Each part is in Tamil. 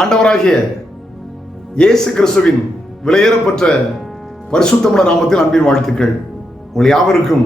ஆண்டவராகிய இயேசு கிறிஸ்துவின் விலையேறப்பட்ட பரிசுத்தமுள்ள நாமத்தில் அன்பின் வாழ்த்துக்கள். உங்கள் யாவருக்கும்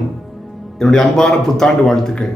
என்னுடைய அன்பான புத்தாண்டு வாழ்த்துக்கள்.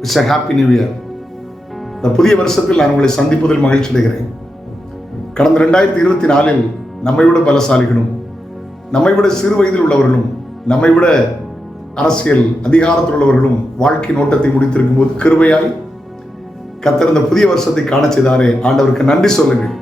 It's a happy new year இந்த புதிய வருஷத்தில் நான் உங்களை சந்திப்பதில் மகிழ்ச்சி அடைகிறேன். கடந்த ரெண்டாயிரத்தி இருபத்தி நாலில் நம்மை விட பலசாலிகளும் நம்மை விட சிறு வயதில் உள்ளவர்களும் நம்மை விட அரசியல் அதிகாரத்தில் உள்ளவர்களும் வாழ்க்கை நோட்டத்தை முடித்திருக்கும் போது கிருவையாய் கத்தர் இந்த புதிய வருஷத்தை காண செய்தாரே. ஆண்டவருக்கு நன்றி சொல்லுங்கள்.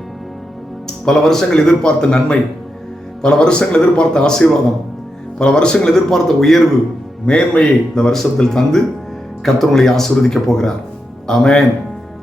பல வருஷங்கள் எதிர்பார்த்த நன்மை பல வருஷங்கள் எதிர்பார்த்த ஆசீர்வாதம் பல வருஷங்கள் எதிர்பார்த்த உயர்வு மேன்மையை இந்த வருஷத்தில் தந்து கர்த்தர் உங்களை ஆசீர்வதிக்க போகிறார். ஆமேன்.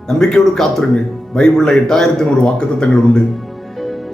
நம்பிக்கையோடு காத்துருங்கள். பைபிளில் எட்டாயிரத்தி நூறு வாக்குத்தத்தங்கள் உண்டு.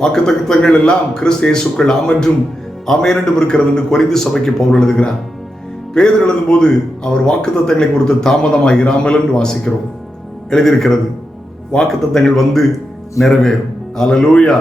வாக்குத்தங்கள் எல்லாம் கிறிஸ்து இயேசுக்கள் ஆம் என்றும் இருக்கிறது என்று குறைந்து சபைக்கு பவுல் எழுதுகிறார். பேதர் எழுதும்போது அவர் வாக்குத்தத்தங்களை குறித்து தாமதமாக இராமல் என்று வாசிக்கிறோம். எழுதியிருக்கிறது. வாக்குத்தத்தங்கள் வந்து நிறைவேறும். அல்லேலூயா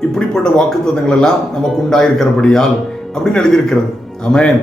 இப்படிப்பட்ட வாக்குத்தத்தங்கள் எல்லாம் நமக்கு உண்டாயிருக்கிறபடியால் அப்படின்னு எழுதியிருக்கிறது. ஆமென்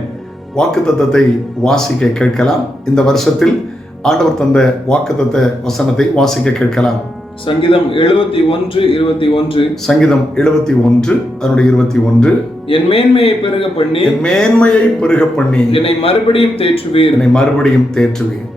வாக்குத்தத்தத்தை வாசிக்க கேட்கலாம். இந்த வருஷத்தில் ஆண்டவர் தந்த வாக்குத்தத்த வசனத்தை வாசிக்க கேட்கலாம். சங்கீதம் எழுபத்தி ஒன்று இருபத்தி ஒன்று. சங்கீதம் எழுபத்தி ஒன்று அதனுடைய இருபத்தி ஒன்று. என் மேன்மையை பெருக பண்ணி என் மேன்மையை பெருக பண்ணி என்னை மறுபடியும் தேற்றுவீர். என்னை மறுபடியும் தேற்றுவேன்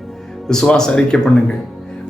விசுவாச அறிக்கை பண்ணுங்கள்.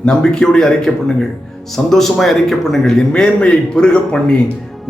நம்பிக்கையோடு அறிக்கை பண்ணுங்கள் சந்தோஷமாய் அறிக்கை பண்ணுங்கள் என் மேன்மையை பெருக பண்ணி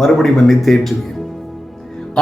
மறுபடியும் என்னை தேற்றுவீர்.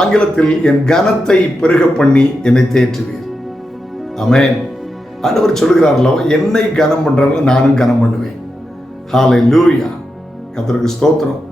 ஆங்கிலத்தில் என் கனத்தை பெருக பண்ணி என்னை தேற்றுவீர். அமேன் ஆண்டவர் சொல்லுகிறார் என்னை கனம் பண்றவங்க நானும் கனம் பண்ணுவேன். ஹாலை லூயா கத்தருக்கு ஸ்தோத்திரம்.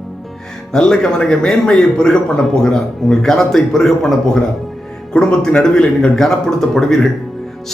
நல்ல கவனிங்க மேன்மையை பெருக பண்ண போகிறார் உங்கள் கனத்தை பெருக பண்ண போகிறார். குடும்பத்தின் நடுவில் நீங்கள் கனப்படுத்தப்படுவீர்கள்.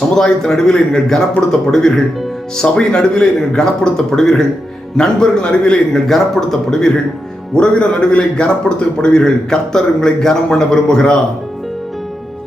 சமுதாயத்தின் நடுவில் நீங்கள் கனப்படுத்தப்படுவீர்கள். சபை நடுவிலே நீங்கள் கனப்படுத்தப்படுவீர்கள். நண்பர்கள் நடுவிலே நீங்கள் கனப்படுத்தப்படுவீர்கள். உறவினர் நடுவிலே கனப்படுத்தப்படுவீர்கள். கர்த்தர் உங்களை கனம் பண்ண விரும்புகிறார்.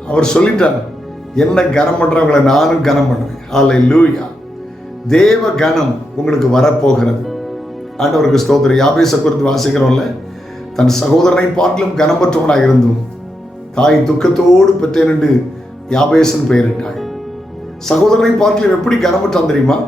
அவர் சொல்லிட்டார் என்ன கனம் பண்றவங்களை நானும் கனம் பண்ணுவேன். ஆலை லூயா தேவ கனம் உங்களுக்கு வரப்போகிறது. ஆண்டவருக்கு ஸ்தோத்திர யாபேச குறித்து வாசிக்கிறோம்ல தன் சகோதரனை பார்க்கலும் கனம் பெற்றவனாக இருந்தும் தாய் துக்கத்தோடு பெற்றேன் என்று யாபேசன் பெயரிட்டாள். சகோதரனை பார்க்கலாம் எப்படி கனம் தெரியுமா?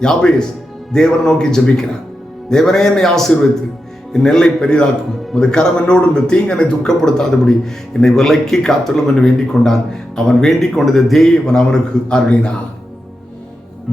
யாபேஸ் தேவன் நோக்கி ஜெபிக்கிறான். தேவனே என்னை ஆசீர்வதித்து என் நெல்லை பெரிதாக்கும். உமது கரம் என்னோடு இந்த தீங்கனை துக்கப்படுத்தாதபடி என்னை விலக்கி காத்துள்ளும் என்று வேண்டிக் கொண்டான். அவன் வேண்டிக் கொண்டது தேவன் அவனுக்கு அருளினான்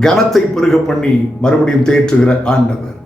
கனத்தை பெருக பண்ணி மறுபடியும் தேற்றுகிற ஆண்டவர்.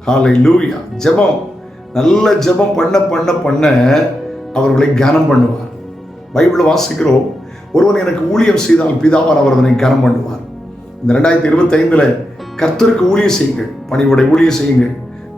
ஹாலை லூயா ஜெபம் நல்ல ஜெபம் பண்ண பண்ண பண்ண அவர்களை கனம் பண்ணுவார். பைபிளை வாசிக்கிறோம். ஒருவன் எனக்கு ஊழியம் செய்தால் பிதாவார் அவர் அதனை கனம் பண்ணுவார். இந்த ரெண்டாயிரத்தி இருபத்தி ஐந்துல கர்த்தருக்கு ஊழியம் செய்யுங்கள். பணிவுடை ஊழியம் செய்யுங்கள்.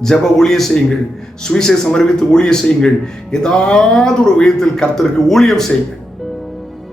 ஜெப ஊழியம் செய்யுங்கள். சுவிசேஷம் அறிவித்து ஊழியம் செய்யுங்கள். ஏதாவது ஒரு விதத்தில் கர்த்தருக்கு ஊழியம் செய்யுங்கள்.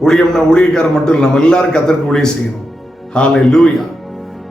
ஊழியம்னா ஊழியக்காரன் மட்டும் இல்லை நம்ம எல்லாரும் கர்த்தருக்கு ஊழியம் செய்யணும். ஹாலை லூயா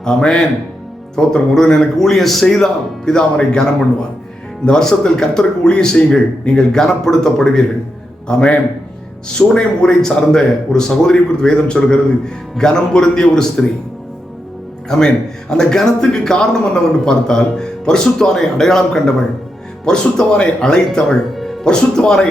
ஆமென் தோத்திரம் ஒருவன் எனக்கு ஊழியம் செய்தால் பிதாவரை கனம் பண்ணுவார். இந்த வருஷத்தில் கர்த்தருக்கு ஊழியம் செய்யுங்கள். நீங்கள் கனப்படுத்தப்படுவீர்கள். அமேன் சூனேம் ஊரை சார்ந்த ஒரு சகோதரி குறித்து வேதம் சொல்கிறது கனம் பொருந்திய ஒரு ஸ்திரீ. அமேன் அந்த கனத்துக்கு காரணம் என்னவென்று பார்த்தால் பரிசுத்தவானை அடையாளம் கண்டவள் பரிசுத்தவானை அழைத்தவள் பரிசுத்தவானை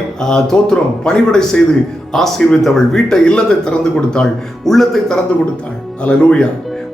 தோத்திரம் பணிவிடை செய்து ஆசீர்வித்தவள் வீட்டை இல்லத்தை திறந்து கொடுத்தாள் உள்ளத்தை திறந்து கொடுத்தாள். அல்லேலூயா.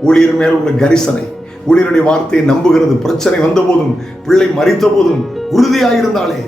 ஊழியர் மேல் உள்ள கரிசனை ஊழியருடைய வார்த்தையை நம்புகிறது. பிரச்சனை வந்த போதும் பிள்ளை மறித்த போதும் உறுதியாயிருந்தாளே.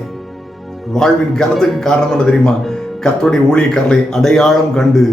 வாழ்வின் கனத்துக்கு காரணம் என்ன தெரியுமா? கர்த்தருடைய ஊழியக்காரரை அடையாளம் கண்டு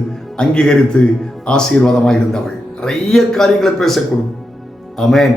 அங்கீகரித்து ஆசீர்வாதமாக இருந்தவள் நிறைய காரியங்களை பேசக்கூடும். அமேன்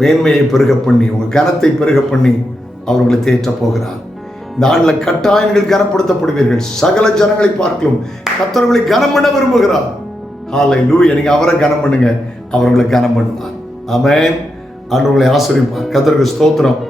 மேன்மையை பெருக பண்ணி உங்கள் கனத்தை பெருக பண்ணி அவர்களை தேற்ற போகிறார். இந்த ஆண்டில் கட்டாயங்கள் கனப்படுத்தப்படுவீர்கள். சகல ஜனங்களை பார்க்கலும் கத்தவர்களை கனம் பண்ண விரும்புகிறார். ஹாலை லூயா நீங்க அவரை கனம் பண்ணுங்க அவர்களை கனம் பண்ணுவார் அமேன் ஆண்டவர்களை ஆசிரியப்பார் கத்தருக்கு ஸ்தோத்திரம்.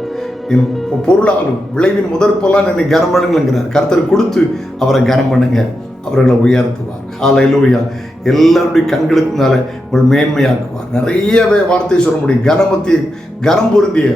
என் பொருளாலும் விளைவின் முதற் பொருளால் என்னை கனம் பண்ணுங்கிறார் கர்த்தர் கொடுத்து அவரை கனம் பண்ணுங்க. அவர்களை உயர்த்துவார். ஹாலையிலூயா எல்லாருடைய கண்களுக்கு மேல உங்கள் மேன்மையாக்குவார். நிறையவே வார்த்தை சொல்ல முடியும். கனமத்திய கனம் பொருந்திய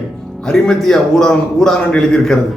அரிமத்திய ஊரான் ஊரான் எழுதியிருக்கிறது.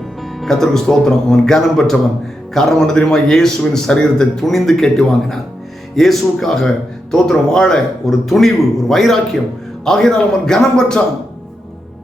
கர்த்தருக்கு ஸ்தோத்திரம். அவன் கனம் பெற்றவன். காரணம் என்ன தெரியுமா? இயேசுவின் சரீரத்தை துணிந்து கேட்டு வாங்கினான். இயேசுக்காக தோத்திரம் வாழ ஒரு துணிவு ஒரு வைராக்கியம். ஆகையினால் அவன் கனம் பெற்றான்.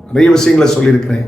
நிறைய விஷயங்களை சொல்லியிருக்கிறேன்.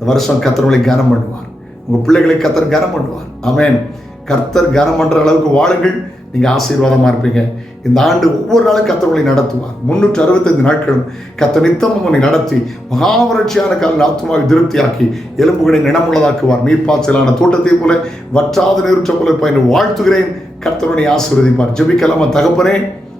இந்த வருஷம் கத்தர்களை கனம் பண்ணுவார். உங்கள் பிள்ளைகளை கத்தர் கனம் பண்ணுவார். ஆமேன். கர்த்தர் கனம் பண்ணுற அளவுக்கு வாழுங்கள். நீங்கள் ஆசீர்வாதமாக இருப்பீங்க. இந்த ஆண்டு ஒவ்வொரு நாளும் கத்தவங்களை நடத்துவார். முன்னூற்று அறுபத்தைந்து நாட்களும் கத்த நித்தமும் உன்னை நடத்தி மகாவரட்சியான காலில் ஆத்மாவை திருப்தியாக்கி எலும்புகளை நினமுள்ளதாக்குவார் நீர்ப்பாய்ச்சலான தோட்டத்தை போல வற்றாத நீருற்ற போல பயன் வாழ்த்துகிறேன். கர்த்தருடைய ஆசீர்வதிப்பார். ஜபிக்கலாம தகப்பனே?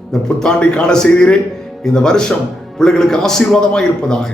இந்த புத்தாண்டை காண செய்தீரே. இந்த வருஷம் பிள்ளைகளுக்கு ஆசீர்வாதமாக இருப்பதாக.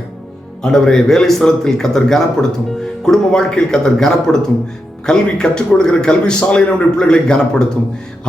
ஆண்டவரே வேலை ஸ்தலத்தில் கத்தர் கனப்படுத்தும் குடும்ப வாழ்க்கையில் கத்தர் கனப்படுத்தும் கல்வி கற்றுக்கொள்கிற கல்வி சாலையில் நம்முடைய பிள்ளைகளை கனப்படுத்தும்.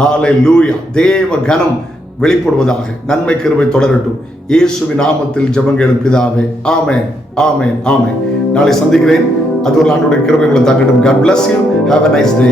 ஆலை லூயா தேவ கனம் வெளிப்படுவதாக நன்மை கருவை தொடரட்டும். இயேசுவின் நாமத்தில் ஜெபங்களும் பிதாவே. ஆமே ஆமென் ஆமே நாளை சந்திக்கிறேன். அது ஒரு ஆண்டுடைய கிருபை உங்களை தங்கட்டும். God bless you have a nice day